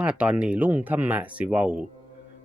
มาตอนนี้ลุงธรรมะสิเว้า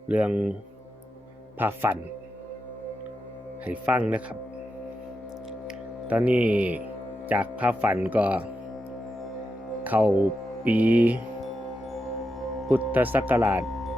เรื่องพาฝัน ให้ฟังนะครับ ตอนนี้จากพาฝันก็ เข้าปี พุทธศักราช 2473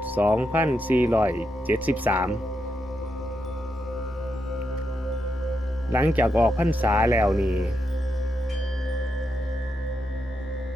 หลังจากออกพรรษาแล้วนี่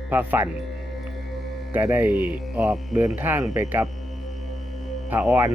พระฝัน ก็ได้ออกเดินทางไปกับพระออน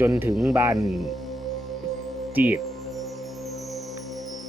จนถึงบ้านจีด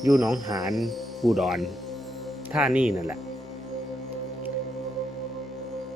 อยู่หนองหานอุดรท่านี่นั่นแหละ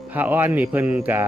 พระอ้อนนี่เพิ่นก็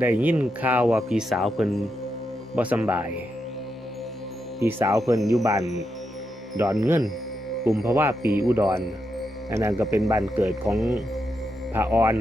ได้ยินข่าวว่าพี่สาวเพิ่นบ่สบายพี่สาวเพิ่นอยู่บ้านดอนเงินกลุ่มเพราะว่าปีอุดร อันนั้นก็เป็นบ้านเกิดของพระออน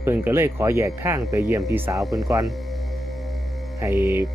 เพิ่นก็เลยขอแยกทางไปเยี่ยมพี่สาวเพิ่นก่อน ให้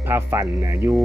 พาฝันน่ะอยู่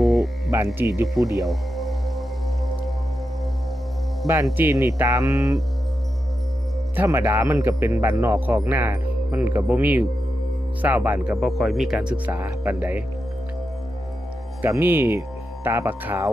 บ้านจีนอยู่ผู้เดียว บ้านจีนนี่ตาม ธรรมดามันก็เป็นบ้านนอกคอกหน้า มันก็บ่มีชาวบ้านก็บ่ค่อยมีการศึกษาปานใดก็มีตาปากขาว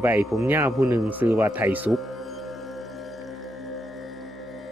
ไว้ผมยาวผู้หนึ่งชื่อว่าไทยสุข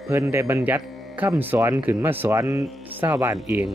เพิ่นได้บัญญัติคำสอนขึ้นมาสอนชาวบ้านเอง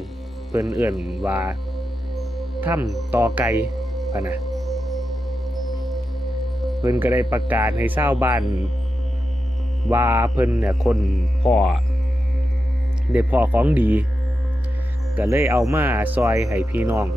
เพิ่นเอื่นว่าถ้ำต่อไก่พะนะเพิ่นก็ได้ประกาศให้ชาวบ้านว่าเพิ่นเนี่ยคนพ่อได้พ่อของดี ก็เลยเอามาซอยให้พี่น้อง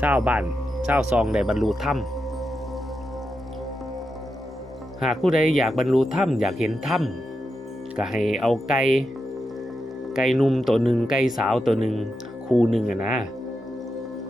ชาวบ้านชาวซองได้บรรลุธรรมหากผู้ใดอยากบรรลุธรรมอยากเห็นธรรม ก็ให้เอาไก่ไก่นุ่มตัวหนึ่งไก่สาวตัวหนึ่งคูหนึ่งอะนะ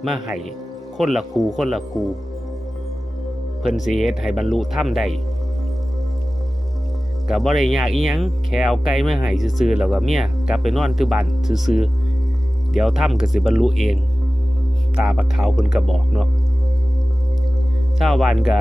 มาให้คนละคูคนละคูเพิ่นสิเฮ็ดให้บรรลุธรรมได้ก็บ่ได้ยากอีหยังแค่เอาไก่มาให้ซื่อๆแล้วก็เมียกลับไปนอนที่บ้านซื่อๆเดี๋ยวธรรมก็สิบรรลุเอง ตาบักขาวเพิ่นก็บอกเนาะชาวบ้านก็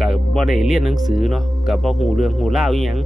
ก็บ่ได้เรียนหนังสือเนาะก็บ่ฮู้เรื่องฮู้ราอีหยัง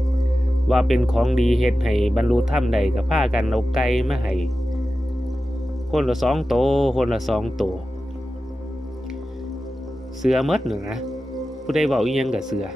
ว่าเป็นของดีเฮ็ดให้บรรลุธรรมได้ก็พากันเอาไก่มาให้คนละสองโตคนละสองโตเสือมดหนึ่งนะผู้ใดเว้าอีหยังก็เสือ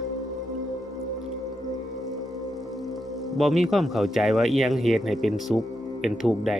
บ่มีความเข้าใจว่าอีหยังเฮ็ดให้เป็นสุขเป็นทุกข์ได้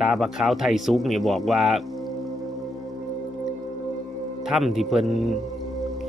ตาบักขาวไทยสุกเนี่ยบอกว่าถ้ำที่เพิ่น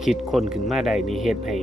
คิดคนขึ้นมาได้นี่เฮ็ดให้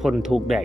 พ้นทุกข์ได้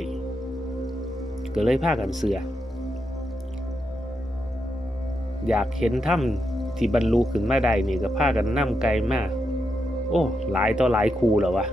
ก็เลยพากันเสือ อยากเห็นถ้ำที่บรรลุขึ้นมาได้นี่ก็พากันนำไกลมาก โอ้ หลายต่อหลายคูแล้ววะ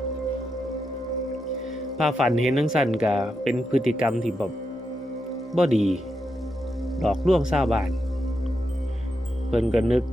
พาฝันเห็นนังสันก็เป็นพฤติกรรมที่แบบบ่ดีดอกล่วงชาวบ้าน เพิ่นก็นึก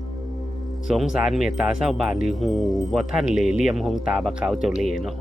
สงสารเมตตาชาวบ้าบานที่ฮู้บ่ท่านเหลเหลี่ยมของตาบักขาวเจ้าเล่เนาะ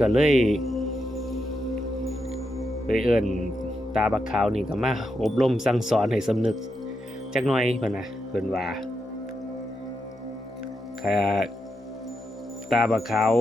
ก็เลยไปเอิ้นตาบักขาวนี่ก็มาอบรมสั่งสอนให้สำนึกจักหน่อยเพิ่นนะเพิ่นว่าค่ตาบักขาว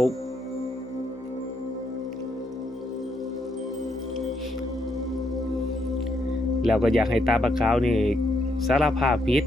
แล้วก็อยากให้ตาปลาขาวนี่สารภาพผิด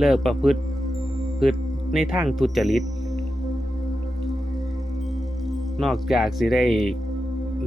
เลิกประพฤติพฤติในทางทุจริต นอกจากสิได้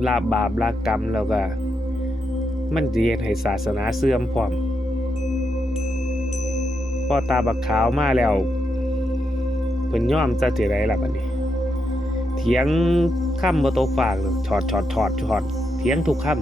ลาบบาปลากรรมแล้วก็ มันจะเฮ็ดให้ศาสนาเสื่อมพร้อมพอตาบักขาวมาแล้วเพิ่นย่อมจะสิไรล่ะบัดนี้ เถียงค่ำบ่ตกฟากเลยถอดถอดถอดถอดเถียงทุกค่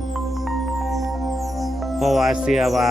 ำเพราะว่าเสียว่า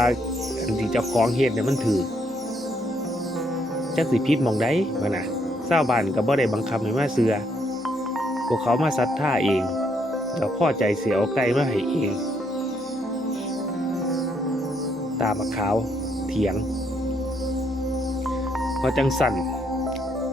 อันที่เจ้าของเฮ็ดเนี่ยมันถือ จักสิผิดหมองใดวะนะชาวบ้านก็บ่ได้บังคับให้มาเสือพวกเขามาศรัทธาเองแล้วพอใจเสียเอาไก่มาให้เอง ตาบักขาวเถียง พอจังสั่น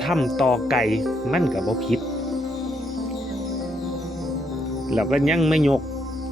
ถ้ำต่อไก่มั่นก็บ่ผิดแล้วก็ยังไม่ยก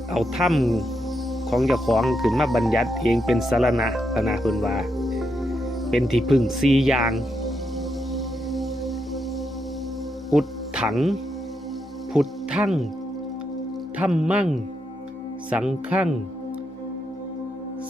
เอาถ้ำของเจ้าของขึ้นมาบัญญัติเองเป็นสารณะพนาคุณว่า เป็นที่พึ่งสี่อย่าง พุทธัง พุทธังธรรมั่ง สังฆัง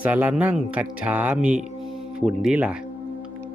สารนั่งคัจฉามิฝุ่นดีล่ะ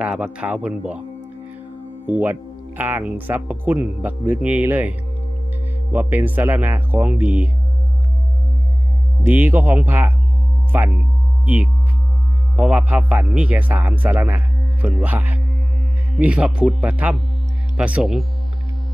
ตาบักขาวเพิ่นบอกอวดอ้างสรรพคุณบักดึกงี้เลย ว่าเป็นสารณะของดี ดีก็ของพระฝันอีก เพราะว่าพระฝันมีแค่สามสารณะเพิ่นว่า มีพระพุทธพระธรรมพระสงฆ์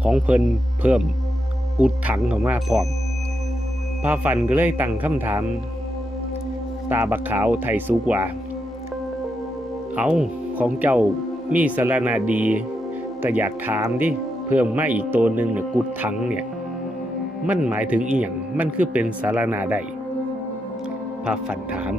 ของเพิ่นเพิ่มอุดถังเข้ามาพร้อมพระฝันก็เลยตั้งคำถาม ตาบักขาวไทยสุกว่า เอาของเจ้ามีสารณะดีก็อยากถามดิเพิ่มมาอีกตัวหนึ่งเนี่ยกุดถังเนี่ย มันหมายถึงอีหยังมันคือเป็นสารณะใดพระฝันถาม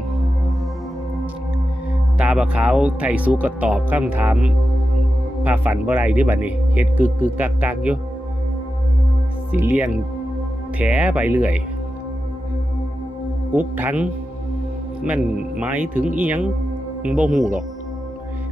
ตาบะขาวไทยสูก็ตอบคำถามพาฝันบ่ไรดิบัดนี้เฮ็ดกึกกึกกักกักอยู่สิเลี้ยงแถไปเรื่อยอุกทั้งมันหมายถึงอีหยังบ่ฮู้หรอก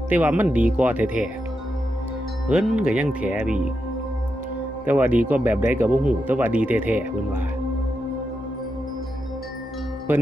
แต่ว่ามันดีกว่าแท้ๆเพิ่นก็ยังแถไปอีกแต่ว่าดีก็แบบใดก็บ่ฮู้แต่ว่าดีแท้ๆเพิ่นว่าเพิ่น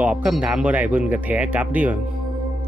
ตอบคำถามบ่ได้เพิ่นก็แถกลับดิว่า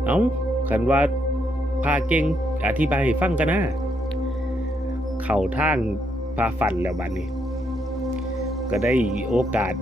เอาขันว่าพาเก่งอธิบายฟังกันนะ เข่าทางพาฝันแล้วบัดนนี้ ก็ได้โอกาส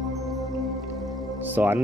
สอน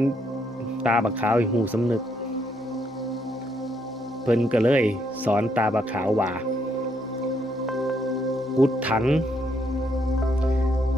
ตาบักขาวห้หูสำนึก เพิ่นก็เลยสอนตาบักขาวว่ากุดถัง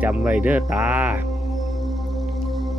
จำไว้เด้อตา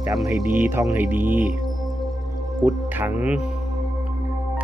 จำให้ดีท่องให้ดีกุดถัง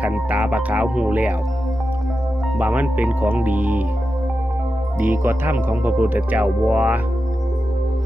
ขันตาปลาขาวหูแล้วว่ามันเป็นของดี ดีกว่าถ้ำของพระพุทธเจ้าวัว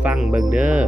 ฟังเบิงเดอ้อ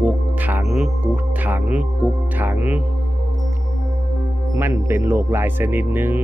กุกถัง กุกถัง กุกถัง มันเป็นโรคลายชนิดหนึ่ง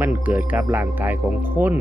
มันเกิดกับร่างกายของคน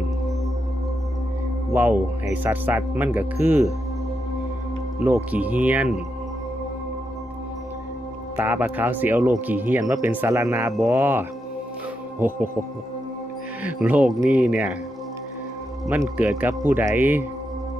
เว้าให้สัตว์สัตว์มันก็คือโรคขี้เฮียน ตาปลาขาวเสียวโลกขี่เฮียนว่าเป็นสารนาบอโอ้โหโลกนี้เนี่ย มันเกิดกับผู้ใด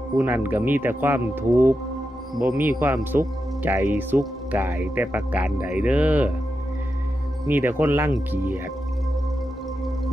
ผู้นั้นก็มีแต่ความทุกข์บ่มีความสุขใจสุขกายแต่ประการใดเด้อมีแต่คนรังเกียจ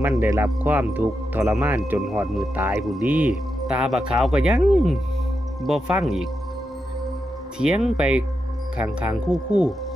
มันได้รับความทุกข์ทรมานจนหอดมือตายผู้ดีตาบะขาวก็ยังบ่ฟังอีก เถียงไปข้างๆคู่ๆ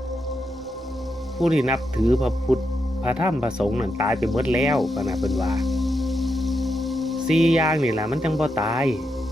ผู้ที่นับถือพระพุทธพระธรรมพระสงฆ์นั่นตายไปหมดแล้วปนะเป็นว่าสี่อย่างนี่แหละมันจังบ่ตาย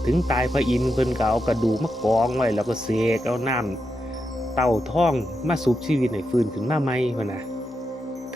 ถึงตายพระอินทร์เพิ่นก็เอากระดูกมากองไว้แล้วก็เสกเอาน้ำเต่าท่องมาสูบชีวิตให้ฟื้นขึ้นมาใหม่พนะ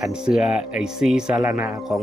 ขันเสือไอ้ซีสารนาของ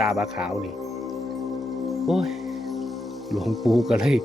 ตาบาขาวนี่โอ้ยหลวงปู่ก็เลย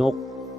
ยก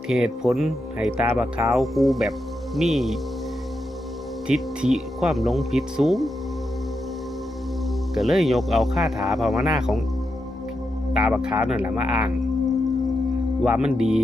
เหตุผลให้ตาบาขาวผู้แบบมี ทิฏฐิความหลงผิดสูง ก็เลยยกเอาคาถาภาวนาของตาบักขาวนั่นแหละมาอ้าง ว่ามันดี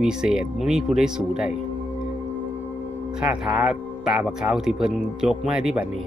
วิเศษไม่มีผู้ใดสู่ได้คาถาตาบักขาวที่เพิ่นยกมาที่บัดนี้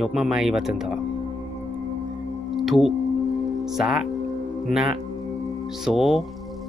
ยกมาไม่วัดจันทอทุสะนะโส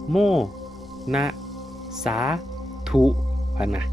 โมนะสาทุพะนะ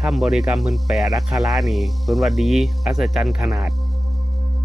คำบริกรรมเพิ่นแปดอักขระนี่เพิ่นว่าดี อัศจรรย์ขนาด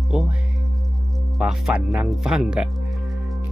โอ้ยป่าฝันนางฟังกะ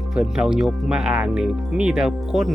เพิ่นเอายกมาอ่างนี่มีแต่คน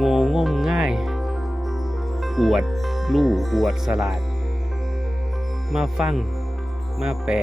งงงง่าย อวดลู่อวดสลาด มาฟัง มาแปล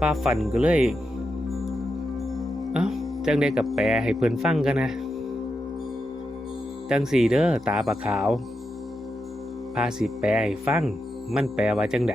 ป้าฝันก็เลย เอ้าจังได้กับแปลให้เพิ่นฟังกันนะ จังสีเด้อตาปลาขาว พาสิแปลให้ฟัง มันแปลว่าจังได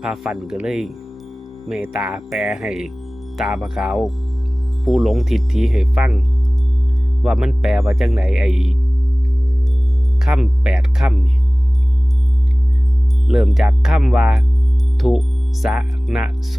พาฟันก็เลย เมตาแปลให้ตาปะขาว ผู้หลงทิฏฐิให้ฟัง ว่ามันแปลว่าจังไดไอ้คำแปดคำนี่เริ่มจากคำว่า ทุสะนะโส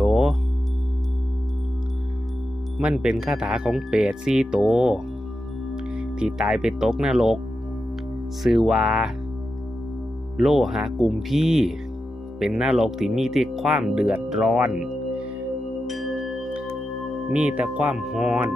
มันเป็นคาถาของเปรตซีโต ที่ตายไปตกนรกซื้อว่าโลหะกุมพี่ เป็นนรกที่มีที่ความเดือดร้อน มีแต่ความฮ้อน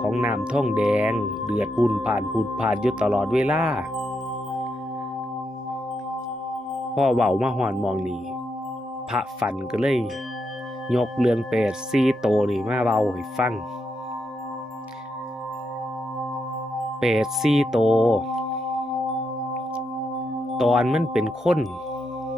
ของน้ำท่องแดง เดือดปุ่นผ่านปุ่นผ่านอยู่ตลอดเวลาพ่อเว้ามาหอนมองนี่พระฝันก็เลย ยกเรื่องเปรตซีโตนี่มาเบาให้ฟัง ปรตซีโต ตอนมันเป็นคน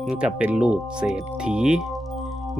มันก็เป็นลูกเศรษฐี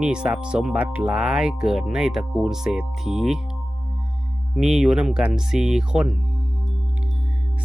มีทรัพย์สมบัติหลายเกิดในตระกูลเศรษฐี มีอยู่นำกันสี่คน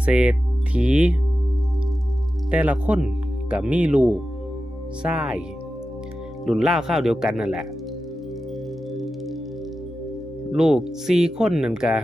เศรษฐี แต่ละคนก็มีลูกชายรุ่นล่าข้าวเดียวกันนั่นแหละ ลูกสี่คนนั่นก็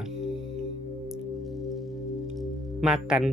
มักกัน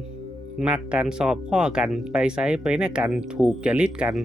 มักกันสอบพ่อกันไปไซไปในกันถูกจริตกัน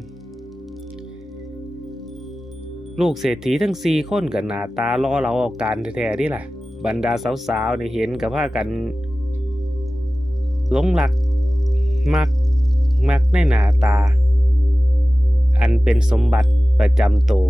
ลูกเศรษฐีทั้งสี่คนกับหน้าตาล้อเราเอาการแท้ๆนี่แหละบรรดาสาวๆนี่เห็นกับพากันหลงหลักมักมักในหน้าตา อันเป็นสมบัติประจำตัว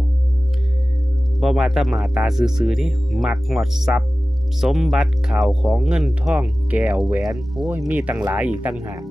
บ่มาตามาตาซื่อๆนี่มักหอดทรัพย์ สมบัติข่าวของเงินทอง แก้วแหวน โอ้ย มีตั้งหลายอีกตั้งหาก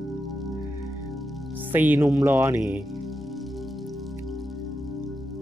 สี่หนุ่มรอนี่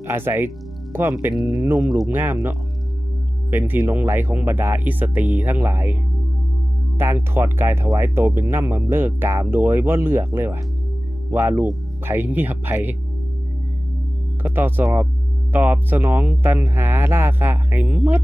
อาศัยความเป็นนุ่มหลุมงามเนาะเป็นที่หลงไหลของบรรดาอิสตรีทั้งหลายต่างถอดกายถวายโตเป็นน้ำมันเลิกกามโดยว่าเลือกเลยว่ะ ว่าลูกไผเมียไผก็ตอบสนองตอบสนองตันหาราคะให้หมด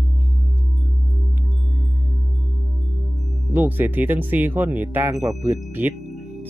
ลูกเศรษฐีทั้งสี่คนนี่ต่างกว่าพืชพิษ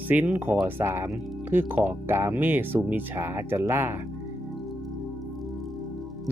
สิ้นขอสามคือขอกาเมสุมิฉาจะล่า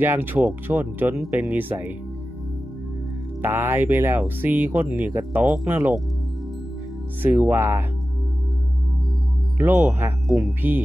ย่างโฉกชนจนเป็นนิสัย ตายไปแล้วสี่คนนี่ก็ตกนรกซื้อว่า โลหะกลุ่มพี่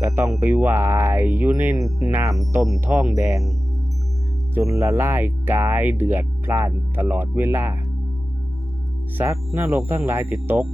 ก็ต้องไปวายอยู่ในน้ำต้มท่องแดง จนละลายกายเดือดพล่านตลอดเวลา สัตว์นรกทั้งหลายติดตก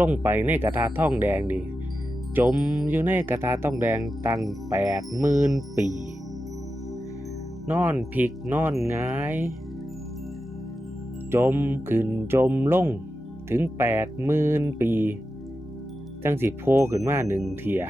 ลงไปในกระทาท่องแดงนี่จมอยู่ในกระทาท่องแดงตั้งแปดหมื่นปี นอนผิกนอนงาย จมขึ้นจมลงถึงแปดหมื่นปี จังสิโพขึ้นมาหนึ่งเทีย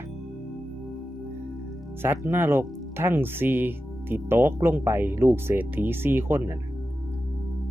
สัตว์นรกทั้งสีที่ตกลงไปลูกเศรษฐีสี่คนน่ะนะ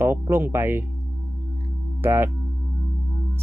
ตกลงไป ก็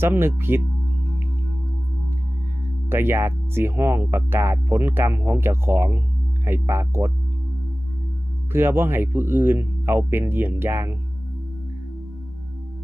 สำนึกผิด ก็อยากสีห้องประกาศผลกรรมของเจ้าของให้ปรากฏ เพื่อว่าให้ผู้อื่นเอาเป็นเยี่ยงอย่าง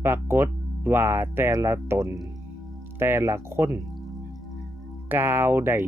ปรากฏว่าแต่ละตน แต่ละคนกาวได้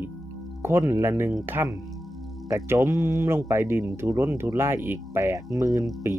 คนละหนึ่งค่ำกระจมลงไปดินทุร้นทุล่ายอีกแปดหมื่นปี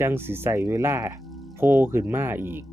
จังสิใส่เวลา โพขึ้นมาอีก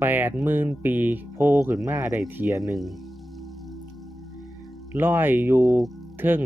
แปดหมื่นปีโพขึ้นมาได้เทียหนึ่งลอยอยู่เทิง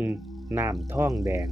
น้ำท่องแดง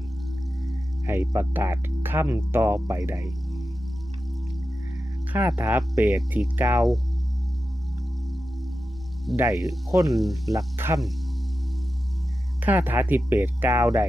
ให้ประกาศค่ำต่อไปใดข้าถาเปรตที่เกาได้ค้นหลักค่ำข้าถาที่เปรตกาวได้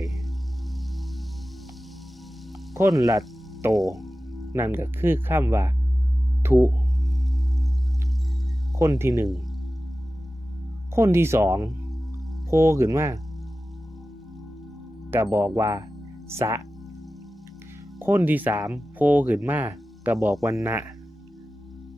ค้นละโต นั่นก็คือคำว่า ทุ คนที่หนึ่ง คนที่สองโพขึ้นมาก็บอกว่าสะ คนที่สามโพขึ้นมาก็บอกว่านะ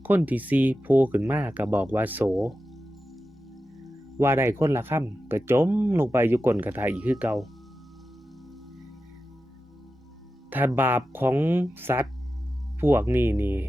คนที่สี่โพขึ้นมาก็บอกว่าโส ว่าได้คนละคำก็จมลงไปอยู่ก้นกระทาอีกคือเก่าถ้าบาปของสัตว์ วกนี้นี่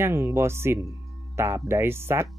ยังบ่สิ้นตาบใดสัตว์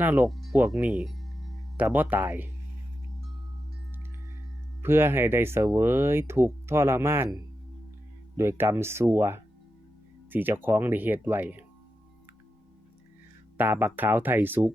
นรกพวกนี้ก็บ่ตาย เพื่อให้ได้เสวยทุกทรมาน โดยกรรมซัวที่เจ้าของได้เฮ็ดไว้ ตาบักขาวไทยสุก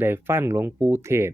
ได้ฟันหลวงปู่เทศ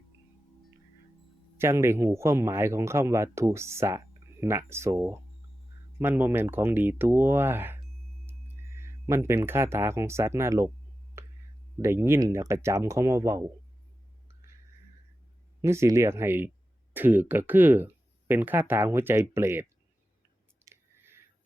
จังได้หูความหมายของคำว่าทุสะ นะโส มันโมเมนต์ของดีตัว มันเป็นคาถาของสัตว์นรกได้ยินแล้วก็จำเขามาเว้านี่สิเรียกให้ถือก็คือเป็นคาถาหัวใจเปรต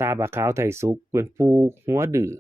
ตาบะขาวไทยสุกเป็นผู้หัวดื้อ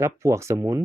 กับพวกสมุน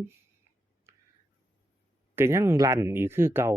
ก็ยังลั่นอีกคือเก่า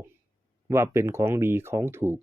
ว่าเป็นของดีของถูก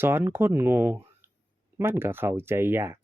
สอนคนโง่มันก็เข้าใจยาก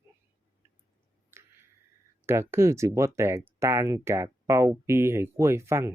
ก็คือสิบ่แตกต่างจากเป่าปีให้คุ้ยฟัง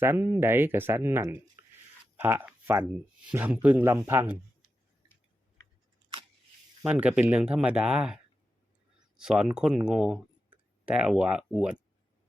สันใดก็สันนั่น พระฝันลำพึงลำพัง มันก็เป็นเรื่องธรรมดา สอนคนโง่แต่ว่าอวด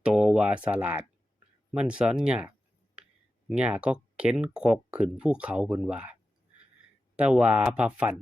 โตวาฉลาด มันสอนยากยากก็เข็นคกขึ้นภูเขาเพิ่นว่า แต่ว่าพระฝัน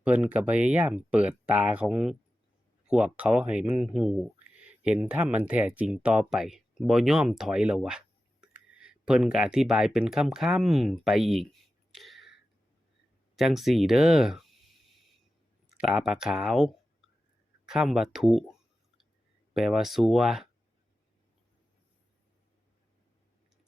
เพิ่นก็พยายามเปิดตาของพวกเขาให้มันหูเห็นถ้ามันแท้จริงต่อไปบ่ย่อมถอยแล้ววะเพิ่นก็อธิบายเป็นค่ำๆไปอีก จังสี่เด้อตาปลาขาวคำวัตถุ แปลว่าซัว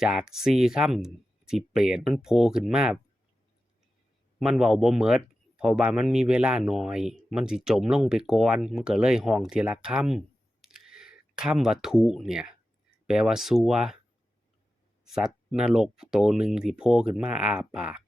จากสี่ำที่เปรตมันโผล่ขึ้นมา มันเว้าบ่เมิดเพราะว่ามันมีเวลาน้อย มันสิจมลงไปก่อน มันก็เลยห้องทีละคำคำวัตถุเนี่ย แปลว่าซัว สัตว์นรกตัวหนึ่งที่โผล่ขึ้นมาอาปาก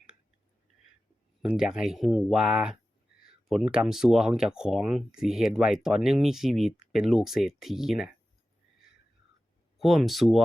มันอยากให้ฮู้ว่า ผลกรรมซัวของเจ้าของสิเฮ็ดไว้ตอนยังมีชีวิตเป็นลูกเศรษฐีน่ะความซัว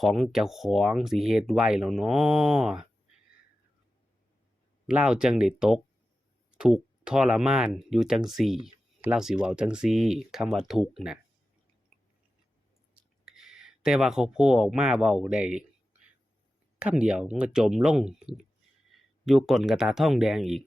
ของเจ้าของสิเฮ็ดไว้แล้วเนาะ เล่าจังได้ตกทุกทรมานอยู่จังซี่เล่าสิเว้าจังซี่คำว่าทุกนะแต่ว่าเขาโผล่ออกมาเว้าได้คำเดียวมันก็จมลง อยู่ก้นกระตาทองแดงอีก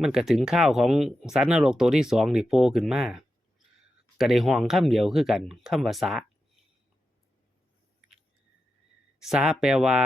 มันก็ถึงข้าวของสัตว์นรกตัวที่สองที่โผล่ขึ้นมาก็ได้ห้องคำเดียวคือกันคำว่าสะสาแปลว่า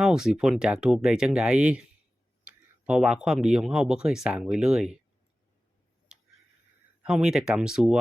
เฮาสิพ้นจากทุกข์ได้จังใดเพราะว่าความดีของเฮาบ่เคยสร้างไว้เลยเฮามีแต่กรรมซัว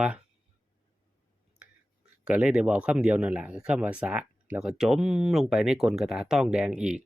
ก็เลยได้เว้าคำเดียวนั่นล่ะคือคำว่าสะแล้วก็จมลงไปในก้นกระตาต้องแดงอีก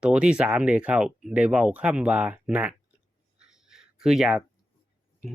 โตวที่สามได้เข้าได้เว้าคำว่าหนะคืออยาก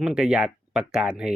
มันก็อยากประกาศให้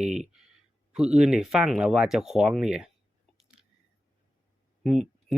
ผู้อื่นได้ฟังแล้วว่าเจ้าของเนี่ย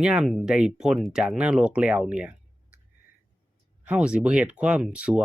ย่ามได้พ้นจากนรกแล้วเนี่ยเฮาสิบ่เฮ็ดความชั่ว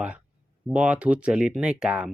บ่ทุจริตในกาม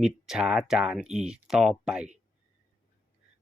มิจฉาจารอีกต่อไป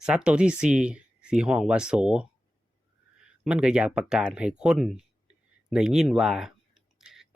สัตว์ตัวที่สี่สิห้องว่าโส มันก็อยากประกาศให้คนได้ยินว่า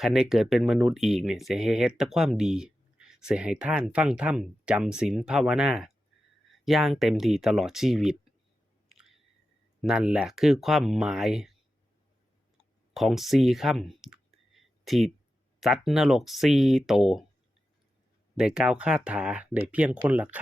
คันได้เกิดเป็นมนุษย์อีกเนี่ยสิให้เฮ็ดแต่ความดีสิให้ท่านฟังธรรมจำศีลภาวนาอย่างเต็มที่ตลอดชีวิต นั่นแหละคือความหมายของสี่คำที่สัตว์นรกสี่โต ได้กล่าวคาถาได้เพียงคนละค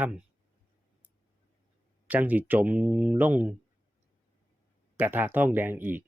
ำจังสิจมลงกระทะทองแดงอีก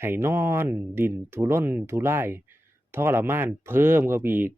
ให้นอนดินทุรนทุรายทรมานเพิ่มเข้าไปอีก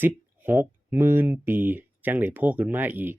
สิบหกหมื่นปี จังได้โผล่ขึ้นมาอีก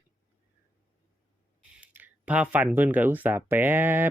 พาฟันเพิ่นก็อุตส่าห์แปล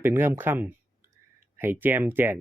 เป็นเงื่อมค่ำให้แจมแจ้ง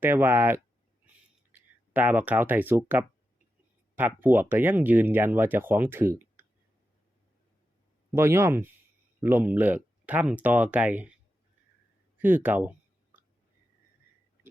แต่ว่าตาบักขาวไทยสุกกับผักพวกก็ยังยืนยันว่าจะของถือบ่ย่อมล่มเลิกทำต่อไกลคือเก่า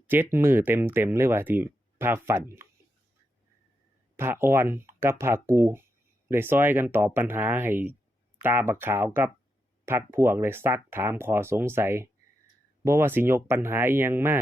เจ็ดมือเต็มเต็มเลยว่าที่พาฝันพาอ่อนกับพากู ได้ซอยกันตอบปัญหาให้ ตาบักขาวกับพักพวกเลยซักถามขอสงสัยบ่ว่าสิยกปัญหาอีหยังมา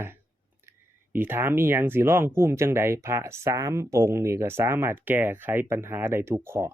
อีถามอีหยังสิร้องภูมิจังใดพระสามองค์นี่ก็สามารถแก้ไขปัญหาได้ทุกข้อ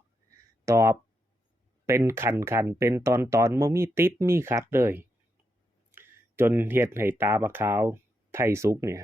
ตอบเป็นขันขันเป็นตอนตอนๆบ่มีติดมีขัดเลย จนเฮ็ดให้ตาบักขาวไทยสุกเนี่ย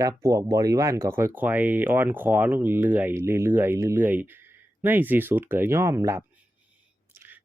กับพวกบริวารก็ค่อยๆอ้อนขอลงเรื่อยๆเรื่อยๆเรื่อยๆในที่สุดก็ยอมรับ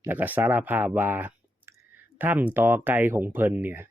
แล้วก็สารภาพว่าถ้ำตอไกลของเพิ่นเนี่ย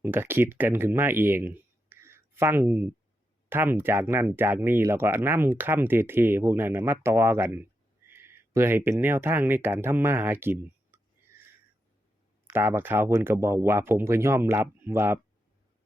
มันก็คิดกันขึ้นมาเอง ฟังถ้ำจากนั่นจากนี่แล้วก็นำคำเท่ๆพวกนั้นนะมาต่อกัน เพื่อให้เป็นแนวทางในการทำมาหากิน ตาบักขาวเพิ่นก็บอกว่าผมก็ยอมรับว่า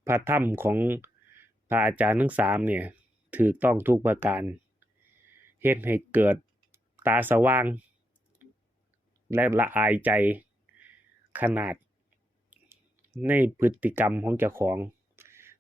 พระธรรมของพระอาจารย์ทั้งสามเนี่ยถูกต้องทุกประการเฮ็ดให้เกิดตาสว่าง และละอายใจขนาด ในพฤติกรรมของเจ้าของ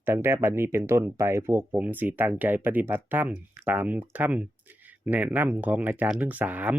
ตั้งแต่บัดนี้เป็นต้นไปพวกผมสิตั้งใจปฏิบัติธรรมตามคำแนะนำของอาจารย์ทั้งสาม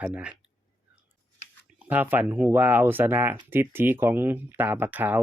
พนะพาฝันหูว่าเอาชนะทิฏฐิของตาปะขาว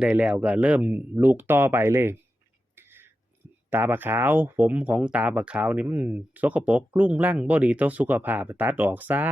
ได้แล้วก็เริ่มลุกต่อไปเลย ตาปะขาว ผมของตาปะขาวนี่มันสกปรกรุ่งรั่งบ่ดีต่อสุขภาพตัดออกซะ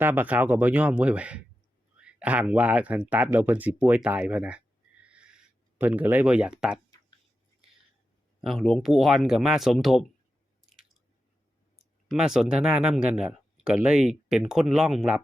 ตาปะขาวก็บ่ยอมเว้ยเว้ยอ้างว่าคันตัดแล้วเพิ่นสิป่วยตายพะนะเพิ่นก็เลยบ่อยากตัดเอาหลวงปู่อ่อนก็มาสมทบ มาสนทนานำกันน่ะก็เลยเป็นคนร่องรับ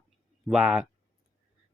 ว่า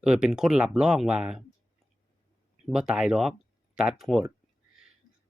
เออ เป็นคนรับรองว่าบ่ตายดอก ตัดโพด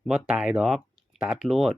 บ่ตายดอก ตัดโลด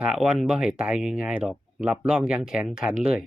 พระอ่อนบ่ให้ตายง่ายๆดอก รับรองย่างแข็งขันเลย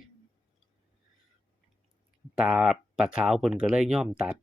ตาปะขาวเพิ่นก็เลยย่อมตัด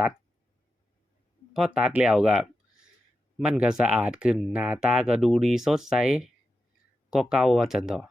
ตัดพอตัดแล้วก็ มันก็สะอาดขึ้น หน้าตาก็ดูดีสดใสก็เก่าว่าจันเถาะ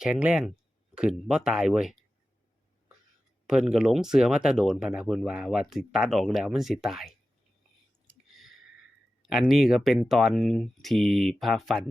แข็งแรงขึ้นบ่ตายเว้ยเพิ่นก็หลงเสือมาต่โดนพนะเพิ่นว่าว่าสิตัดออกแล้วมันสิตาย อันนี้ก็เป็นตอนที่พระฝัน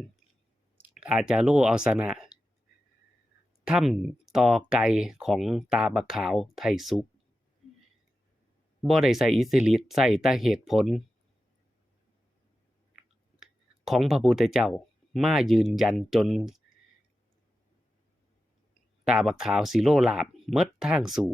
อาจารย์โลเอาชนะถ้ำต่อไกลของตาบักขาวไทยสุขบ่ได้ใส่อิทธิฤทธิ์ใส่แต่เหตุผล ของพระพุทธเจ้ามายืนยันจน ตาบักขาวสิโลลาบเมดทางสู่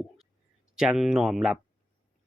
จังนอมรับ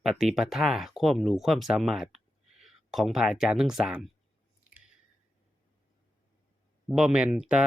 ปฏิปทาความรู้ความสามารถของพระอาจารย์ทั้งสาม บ่แม่นตะ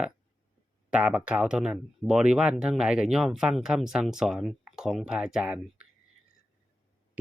ตาบักขาวเท่านั้น บริวารทั้งหลายก็ย่อมฟังคำสั่งสอนของพระอาจารย์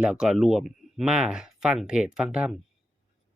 แล้วก็รวมมาฟังเทศฟังธรรม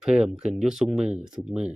เพิ่มขึ้นยู่ซุมือซุมือ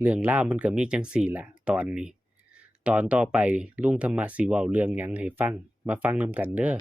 เรื่องเล่ามันก็มีจังสี่ละตอนนี้ ตอนต่อไปลุงธรรมะสิเว้าเรื่องยังให้ฟัง มาฟังนำกันเด้อ